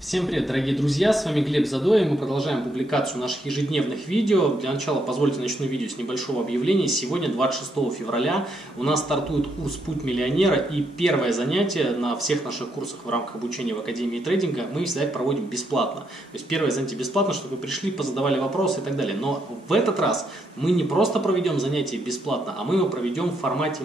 Всем привет, дорогие друзья, с вами Глеб Задой, мы продолжаем публикацию наших ежедневных видео. Для начала позвольте начну видео с небольшого объявления. Сегодня, 26 февраля, у нас стартует курс «Путь миллионера» и первое занятие на всех наших курсах в рамках обучения в Академии трейдинга мы всегда проводим бесплатно. То есть первое занятие бесплатно, чтобы вы пришли, позадавали вопросы и так далее. Но в этот раз мы не просто проведем занятие бесплатно, а мы его проведем в формате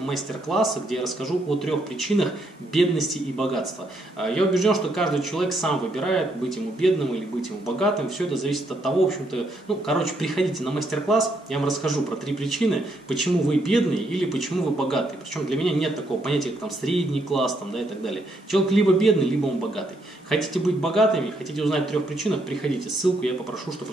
мастер-класса, где я расскажу о трех причинах бедности и богатства. Я убежден, что каждый человек сам выбирает выбирает, быть ему бедным или быть ему богатым. Все это зависит от того, в общем-то, ну, короче, приходите на мастер-класс, я вам расскажу про три причины, почему вы бедный или почему вы богатый. Причем для меня нет такого понятия, как там средний класс там, да, и так далее. Человек либо бедный, либо он богатый. Хотите быть богатыми, хотите узнать трех причинах, приходите. Ссылку я попрошу, чтобы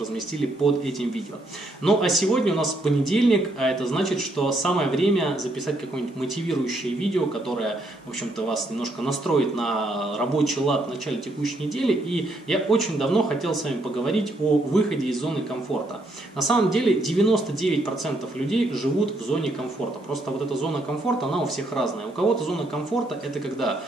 разместили под этим видео. Ну, а сегодня у нас понедельник, а это значит, что самое время записать какое-нибудь мотивирующее видео, которое, в общем-то, вас немножко настроит на рабочий лад в начале текущей недели и я очень давно хотел с вами поговорить о выходе из зоны комфорта. На самом деле 99% людей живут в зоне комфорта. Просто вот эта зона комфорта, она у всех разная. У кого-то зона комфорта это когда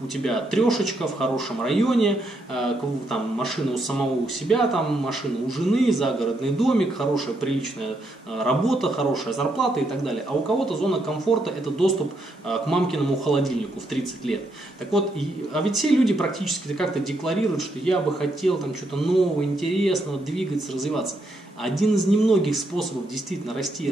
у тебя трешечка в хорошем районе, э, там машина у самого у себя, там машина у жены, загородный домик, хорошая приличная э, работа, хорошая зарплата и так далее. А у кого-то зона комфорта это доступ э, к мамкиному холодильнику в 30 лет. Так вот, а ведь все люди практически как-то декларируют, что я бы хотел там что-то нового, интересного, двигаться, развиваться. Один из немногих способов действительно расти и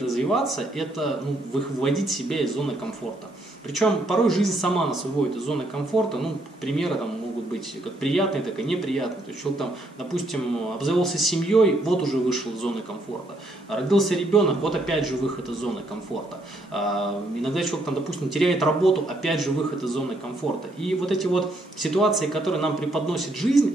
развиваться – это ну, выводить себя из зоны комфорта. Причем порой жизнь сама нас выводит из зоны комфорта. Ну, примеры там могут быть как приятные, так и неприятные. То есть человек там, допустим, обзавелся семьей, вот уже вышел из зоны комфорта. Родился ребенок, вот опять же выход из зоны комфорта. А, иногда человек там, допустим, теряет работу, опять же выход из зоны комфорта. И вот эти вот ситуации, которые нам преподносит жизнь,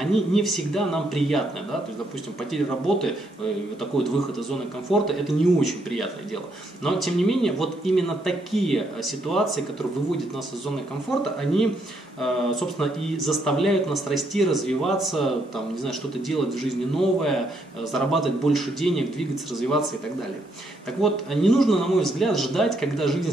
они не всегда нам приятны. Да? То есть, допустим, потеря работы, э, такой вот выход из зоны комфорта, это не очень приятное дело. Но, тем не менее, вот именно такие э, ситуации, которые выводят нас из зоны комфорта, они, э, собственно, и заставляют нас расти, развиваться, там, не знаю, что-то делать в жизни новое, э, зарабатывать больше денег, двигаться, развиваться и так далее. Так вот, не нужно, на мой взгляд, ждать, когда жизнь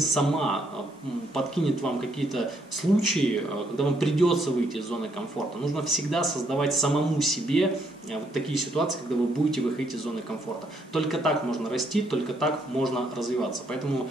сама э, подкинет вам какие-то случаи, когда вам придется выйти из зоны комфорта. Нужно всегда создавать самому себе вот такие ситуации, когда вы будете выходить из зоны комфорта. Только так можно расти, только так можно развиваться. Поэтому,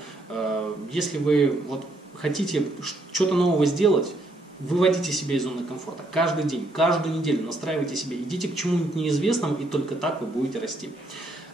если вы вот хотите что-то нового сделать, выводите себя из зоны комфорта. Каждый день, каждую неделю настраивайте себя, идите к чему-нибудь неизвестному, и только так вы будете расти.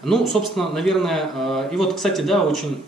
Ну, собственно, наверное, э, и вот, кстати, да, очень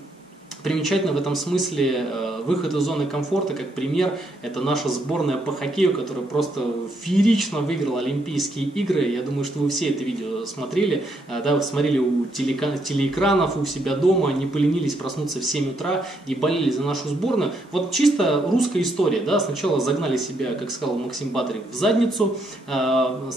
примечательно в этом смысле э, Выход из зоны комфорта, как пример, это наша сборная по хоккею, которая просто феерично выиграла Олимпийские игры. Я думаю, что вы все это видео смотрели, а, да, смотрели у телеэкранов, у себя дома, не поленились проснуться в 7 утра и болели за нашу сборную. Вот чисто русская история, да, сначала загнали себя, как сказал Максим Батарев, в задницу, а,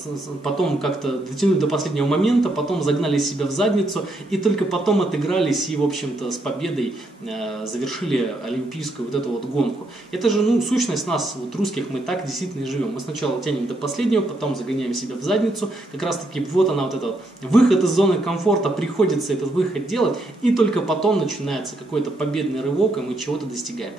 потом как-то дотянули до последнего момента, потом загнали себя в задницу и только потом отыгрались и, в общем-то, с победой завершили Олимпийскую вот эту вот гонку. Это же, ну, сущность нас, вот русских, мы так действительно и живем. Мы сначала тянем до последнего, потом загоняем себя в задницу. Как раз таки вот она вот этот выход из зоны комфорта, приходится этот выход делать, и только потом начинается какой-то победный рывок, и мы чего-то достигаем.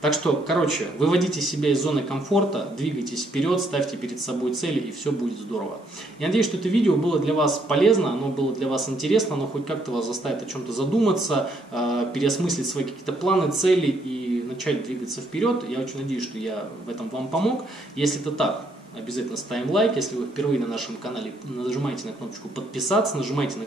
Так что, короче, выводите себя из зоны комфорта, двигайтесь вперед, ставьте перед собой цели, и все будет здорово. Я надеюсь, что это видео было для вас полезно, оно было для вас интересно, оно хоть как-то вас заставит о чем-то задуматься, э, переосмыслить свои какие-то планы, цели и начать двигаться вперед. Я очень надеюсь, что я в этом вам помог. Если это так, обязательно ставим лайк. Если вы впервые на нашем канале, нажимайте на кнопочку подписаться, нажимайте на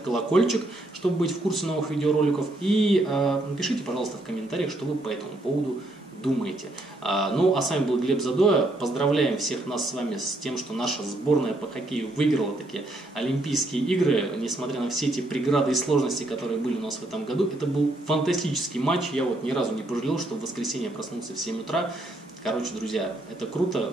колокольчик, чтобы быть в курсе новых видеороликов. И э, напишите, пожалуйста, в комментариях, что вы по этому поводу думаете. А, ну, а с вами был Глеб Задоя. Поздравляем всех нас с вами с тем, что наша сборная по хоккею выиграла такие Олимпийские игры, несмотря на все эти преграды и сложности, которые были у нас в этом году. Это был фантастический матч. Я вот ни разу не пожалел, что в воскресенье проснулся в 7 утра. Короче, друзья, это круто,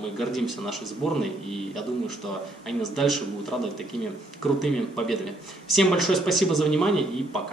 мы гордимся нашей сборной, и я думаю, что они нас дальше будут радовать такими крутыми победами. Всем большое спасибо за внимание и пока.